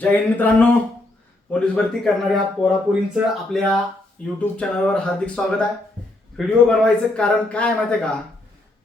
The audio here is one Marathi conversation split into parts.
जय हिंद मित्रांनो. पोलीस भरती करणाऱ्या पोरापोरींचं आपल्या युट्यूब चॅनलवर हार्दिक स्वागत आहे. व्हिडिओ बनवायचं कारण काय माहिती आहे का?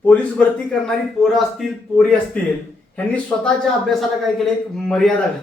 पोलीस भरती करणारी पोरं असतील पोरी असतील ह्यांनी स्वतःच्या अभ्यासाला काय केलं? एक मर्यादा घातली.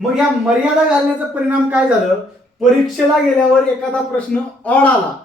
मग या मर्यादा घालण्याचा परिणाम काय झालं? परीक्षेला गेल्यावर एखादा प्रश्न ऑड आला.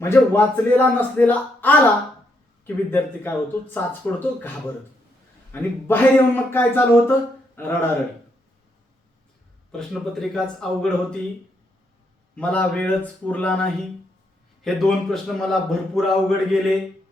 म्हणजे वाचलेला नसलेला आला की विद्यार्थी काय होतो? चाच पडतो घाबरतो. आणि बाहेर येऊन मग काय चालू होतं? रडारड. प्रश्नपत्रिकाच अवघड होती. मला वेळच पुरला नाही. हे दोन प्रश्न मला भरपूर अवघड गेले.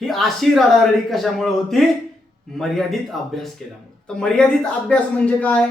ही अशी रडारडी कशामुळे होती? मर्यादित अभ्यास केल्यामुळे. तर मर्यादित अभ्यास म्हणजे काय?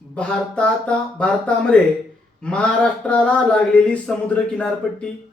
भारतात भारतामध्ये महाराष्ट्राला लागलेली समुद्र किनारपट्टी.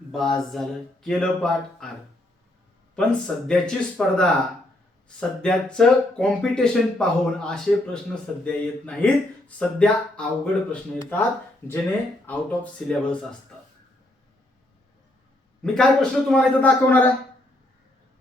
बास झालं केलं पाठ आलं. पण सध्याची स्पर्धा सध्याचं कॉम्पिटिशन पाहून असे प्रश्न सध्या येत नाहीत. सध्या अवघड प्रश्न येतात जेणे आउट ऑफ सिलेबस असतात. मी काय प्रश्न तुम्हाला इथं दाखवणार आहे?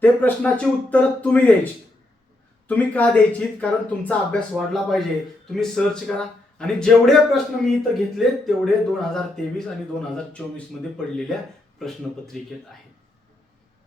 ते प्रश्नाची उत्तर तुम्ही द्यायची. तुम्ही का द्यायची कारण तुमचा अभ्यास वाढला पाहिजे. तुम्ही सर्च करा. आणि जेवढे प्रश्न मी इथं घेतले तेवढे दोन हजार तेवीस आणि दोन हजार चोवीसमध्ये पडलेल्या प्रश्नपत्रिकेत आहेत.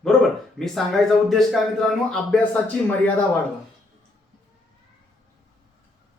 बरोबर? मी सांगायचा उद्देश काय मित्रांनो? अभ्यासाची मर्यादा वाढवा.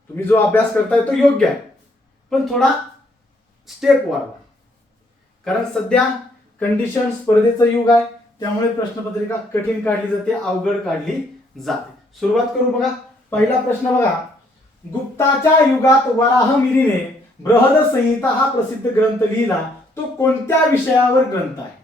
तुम्ही जो अभ्यास करताय तो योग्य आहे. पण थोडा स्टेप वाढवा. कारण सध्या कंडिशन स्पर्धेचं युग आहे त्यामुळे प्रश्नपत्रिका कठीण काढली जाते अवघड काढली जाते. सुरुवात करू बघा. पहिला प्रश्न बघा. गुप्ताच्या युगात वराह मिरीने बृहद संहिता हा प्रसिद्ध ग्रंथ लिहिला. तो कोणत्या विषयावर ग्रंथ आहे?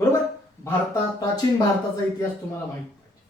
बरोबर? भारतात प्राचीन भारताचा इतिहास तुम्हाला माहीत पाहिजे.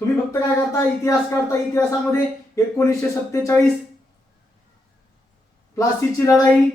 तुम्ही फक्त काय करता? इतिहास काढता. इतिहासामध्ये एकोणीसशे सत्तेचाळीस. प्लासीची लढाई.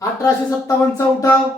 अठराशे सत्तावन्नचा उठाव.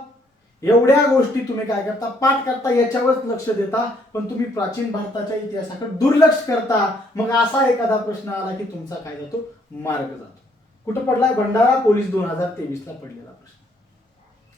एवढ्या गोष्टी तुम्ही काय करता? पाठ करता. याच्यावरच लक्ष देता. पण तुम्ही प्राचीन भारताच्या इतिहासाकडे दुर्लक्ष करता. मग असा एखादा प्रश्न आला की तुमचा काय जातो? मार्ग जातो. कुठं पडलाय भंडारा पोलीस दोन हजार तेवीसला पडलेला प्रश्न.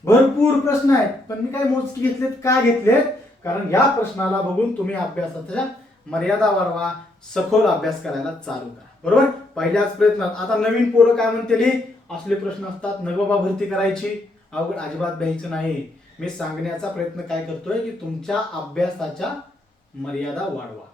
भरपूर प्रश्न आहेत. पण मी काय मोजकी घेतलेत का घेतलेत? कारण या प्रश्नाला बघून तुम्ही अभ्यासाच्या मर्यादा वाढवा सखोल अभ्यास करायला चालू करा. बरोबर? पहिल्याच प्रयत्नात. आता नवीन पोरं काय म्हणते असले प्रश्न असतात नगोबा भरती करायची. अवघड अजिबात द्यायचं नाही. मी सांगण्याचा प्रयत्न काय करतोय की तुमच्या अभ्यासाच्या मर्यादा वाढवा.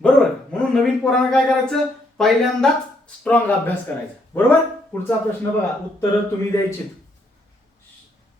बरोबर? म्हणून नवीन पोरांना काय करायचं? पहिल्यांदाच स्ट्रॉंग अभ्यास करायचा. बरोबर? पुढचा प्रश्न बघा. उत्तर तुम्ही द्यायची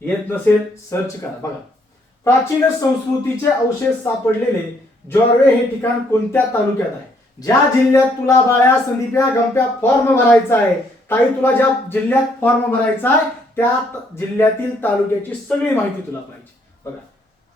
येत नसेल सर्च करा. बघा. प्राचीन संस्कृतीचे अवशेष सापडलेले जॉर्वे हे ठिकाण कोणत्या तालुक्यात आहे? ज्या जिल्ह्यात तुला बाळ्या संदीप्या गंप्या फॉर्म भरायचा आहे ताई तुला ज्या जिल्ह्यात फॉर्म भरायचा आहे त्या जिल्ह्यातील तालुक्याची सगळी माहिती तुला पाहिजे. बघा.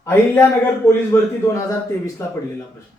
अहिल्यानगर पोलीस भरती दोन हजार तेवीस ला पडलेला प्रश्न.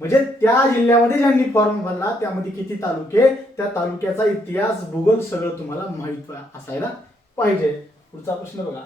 म्हणजे त्या जिल्ह्यामध्ये ज्यांनी फॉर्म भरला त्यामध्ये किती तालुके त्या तालुक्याचा इतिहास भूगोल सगळं तुम्हाला माहीत असायला पाहिजे. पुढचा प्रश्न बघा.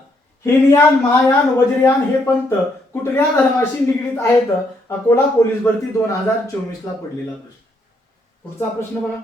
हिनयान महायान वज्रयान हे पंथ कुठल्या धर्माशी निगडीत आहेत? अकोला पोलीस भरती दोन हजार चोवीस ला पडलेला प्रश्न. पुढचा प्रश्न बघा.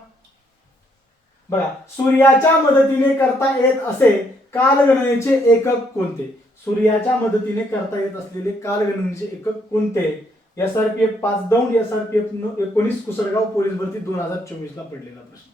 बघा सूर्याच्या मदतीने करता येत असे कालगणनेचे एकक कोणते? सूर्याच्या मदतीने करता येत असलेले कालगणनेचे एकक कोणते? एस आर पी एफ पाच Daund S R P F एकोणीस कुसरगाव पोलीस भरती दोन हजार चोवीस ला पडलेला प्रश्न.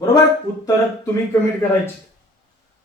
बरोबर? उत्तर तुम्ही कमेंट करायची.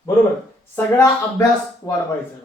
बरोबर? सगळा अभ्यास वाढवायचा.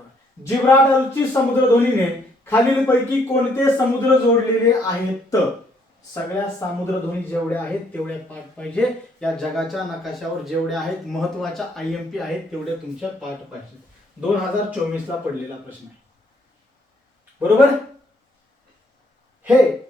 जिब्राडलची समुद्रधोनीने समुद्रधुनीने खालीलपैकी कोणते समुद्र जोडलेले आहेत? सगळ्या समुद्रध्वनी जेवढ्या आहेत तेवढ्या पाठ पाहिजे. या जगाच्या नकाशावर जेवढ्या आहेत महत्त्वाच्या आय एम पी आहेत तेवढ्या तुमच्या पाठ पाहिजे. दोन हजार चोवीस ला पडलेला प्रश्न आहे. बरोबर? हे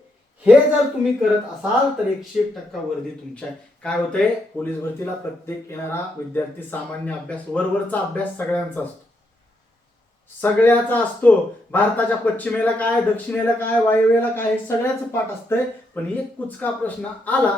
हे जर तुम्ही करत असाल तर एकशे एक टक्का वर्दी तुमच्या काय होतंय? पोलीस भरतीला प्रत्येक येणारा विद्यार्थी सामान्य अभ्यास वरवरचा अभ्यास सगळ्यांचा असतो. सगळ्याचा असतो. भारताच्या पश्चिमेला काय दक्षिणेला काय वायव्येला काय हे सगळ्याच पाठ असतंय. पण एक कुचका प्रश्न आला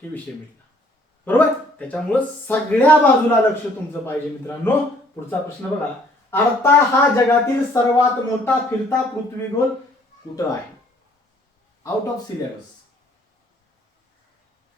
की विषय मिळला बरोबर? त्याच्यामुळं सगळ्या बाजूला लक्ष तुमचं पाहिजे मित्रांनो. पुढचा प्रश्न बघा. अर्था हा जगातील सर्वात मोठा फिरता पृथ्वीगोल कुठं आहे? आउट ऑफ सिलेबस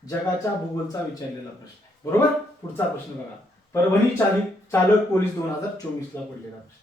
जगाच्या भूगोलचा विचारलेला प्रश्न आहे. बरोबर? पुढचा प्रश्न बघा. परभणी चालिक चालक पोलीस दोन हजार चोवीस ला पडलेला प्रश्न.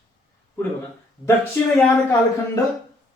पुढे बघा. दक्षिणयान कालखंड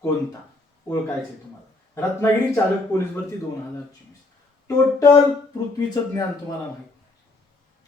कोणता? ओळखायचे तुम्हाला. रत्नागिरी चालक पोलीस भरती दोन हजार चोवीस. टोटल पृथ्वीचं ज्ञान तुम्हाला माहीत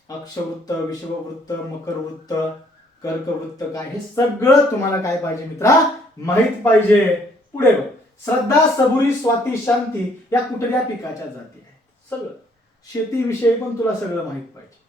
अक्षवृत्त विषववृत्त मकरवृत्त कर्कवृत्त काय? हे सगळं तुम्हाला काय पाहिजे मित्रा? माहीत पाहिजे. पुढे बघ. श्रद्धा सबुरी स्वाती शांती या कुठल्या पिकाच्या जाती आहेत? सगळं. शेतीविषयी पण तुला सगळं माहीत पाहिजे.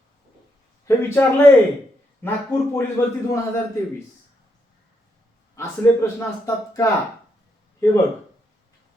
हे विचारलंय नागपूर पोलीस भरती दोन हजार तेवीस. असले प्रश्न असतात का? हे बघ.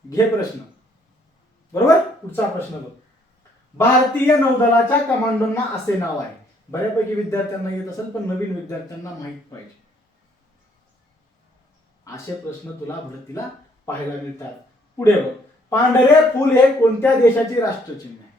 घे प्रश्न. बरोबर? पुढचा प्रश्न बघ. भारतीय नौदलाच्या कमांडोंना असे नाव आहे. बऱ्यापैकी विद्यार्थ्यांना येत असेल पण नवीन विद्यार्थ्यांना माहीत पाहिजे. असे प्रश्न तुला भरतीला पाहायला मिळतात. पुढे बघ. पांढरे फुल हे कोणत्या देशाचे राष्ट्रचिन्ह आहे?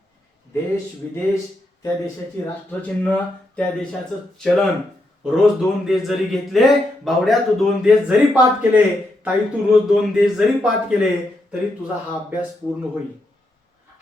देश विदेश त्या देशाची राष्ट्रचिन्ह त्या देशाचं चलन. रोज दोन देश जरी घेतले बावड्या तू दोन देश जरी पाठ केले ताई तू रोज दोन देश जरी पाठ केले तरी तुझा हा अभ्यास पूर्ण होईल.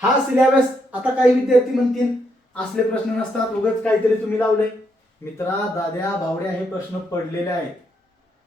हा सिलेबस आता काही विद्यार्थी म्हणतील असले प्रश्न नसतात उगाच काहीतरी तुम्ही लावले. मित्रा दाद्या भावड्या हे प्रश्न पडलेले आहेत.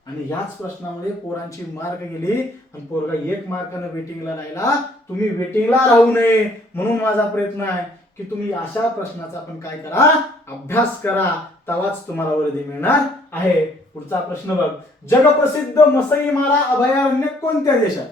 आणि याच प्रश्नामुळे पोरांची मार्क गेली. आणि पोरगा एक मार्कानं वेटिंगला राहिला तुम्ही वेटिंगला राहू नये म्हणून माझा प्रयत्न आहे की तुम्ही अशा प्रश्नाचा पण काय करा अभ्यास करा तवाच तुम्हाला वर्दी मिळणार आहे. पुढचा प्रश्न बघ. जगप्रसिद्ध मसई मारा अभयारण्य कोणत्या देशात?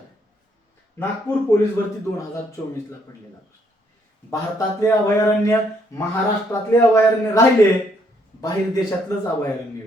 नागपूर पोलीस भरती दोन हजार चोवीस ला पडलेला प्रश्न. भारतातले अभयारण्य महाराष्ट्रातले अभयारण्य राहिले बाहेर देशातलंच अभयारण्य.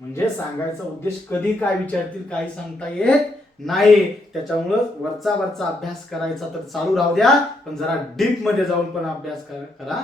म्हणजे सांगायचा उद्देश कधी काय विचारतील काही सांगता येत नाही. त्याच्यामुळं वरचा वरचा अभ्यास करायचा तर चालू राहू द्या पण जरा डीपमध्ये जाऊन पण अभ्यास करा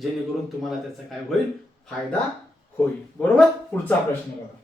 जेणेकरून तुम्हाला त्याचा काय होईल फायदा होईल. बरोबर? पुढचा प्रश्न बघा.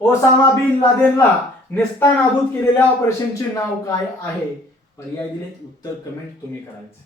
ओसामा बिन लादेनला नेस्तानाभूत केलेल्या ऑपरेशनचे नाव काय आहे? पर्याय दिले उत्तर कमेंट तुम्ही करायचे.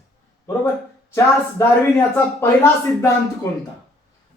बरोबर? चार्ल्स डार्विन याचा पहिला सिद्धांत कोणता?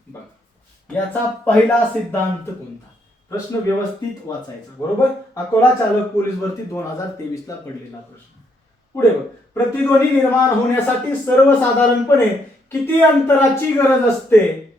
बघ याचा पहिला सिद्धांत कोणता? प्रश्न व्यवस्थित वाचायचा बरोबर? अकोला चालक पोलीस भरती दोन हजार तेवीस ला पडलेला प्रश्न. पुढे बघ. प्रतिध्वनी निर्माण होण्यासाठी सर्वसाधारणपणे किती अंतराची गरज असते?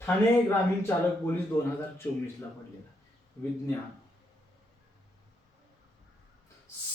ठाणे ग्रामीण चालक पोलीस दोन हजार चोवीस ला पडलेला. विज्ञान.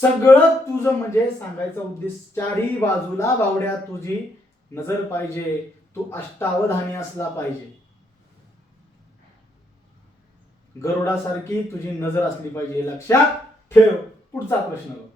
सगळं तुझं म्हणजे सांगायचा उद्देश चारही बाजूला बावड्या तुझी नजर पाहिजे. तू अष्टावधानी असला पाहिजे. गरुडासारखी तुझी नजर असली पाहिजे हे लक्षात ठेव. पुढचा प्रश्न बघ.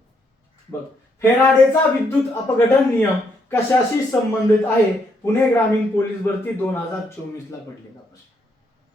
बघ फेराडेचा विद्युत अपघटन नियम कशाशी संबंधित आहे? पुणे ग्रामीण पोलीस भरती दोन हजार चोवीस ला पडलेला प्रश्न.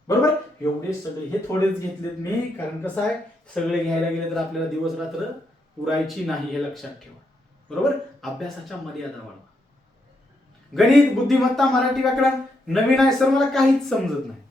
बरोबर? एवढे सगळे हे थोडेच घेतलेत मी कारण कसं आहे सगळे घ्यायला गेले तर आपल्याला दिवस रात्र पुरायची नाही हे लक्षात ठेवा. बरोबर? अभ्यासाच्या मर्यादा वाढवा. गणित बुद्धिमत्ता मराठी व्याकरण नवीन आहे सर मला काहीच समजत नाही.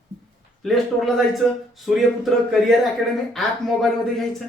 प्ले स्टोअरला जायचं सूर्यपुत्र करिअर अकॅडमी ॲप मोबाईलमध्ये घ्यायचं.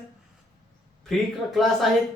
फ्री क्लास आहेत.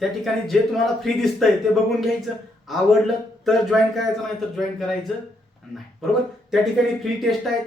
त्या ठिकाणी जे तुम्हाला फ्री दिसतंय ते बघून घ्यायचं. आवडलं तर जॉईन करायचं नाही तर जॉईन करायचं नाही. बरोबर? त्या ठिकाणी फ्री टेस्ट आहेत.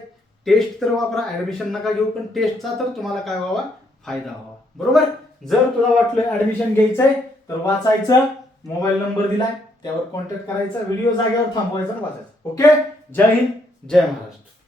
टेस्ट तर वापरा ॲडमिशन नका घेऊ पण टेस्टचा तर तुम्हाला काय व्हावा? फायदा व्हावा. बरोबर? जर तुला वाटलं ऍडमिशन घ्यायचंय तर वाचायचं मोबाईल नंबर दिलाय त्यावर कॉन्टॅक्ट करायचा व्हिडिओ जागेवर थांबवायचा वाचायचा वाचायचं. ओके जय हिंद जय महाराष्ट्र.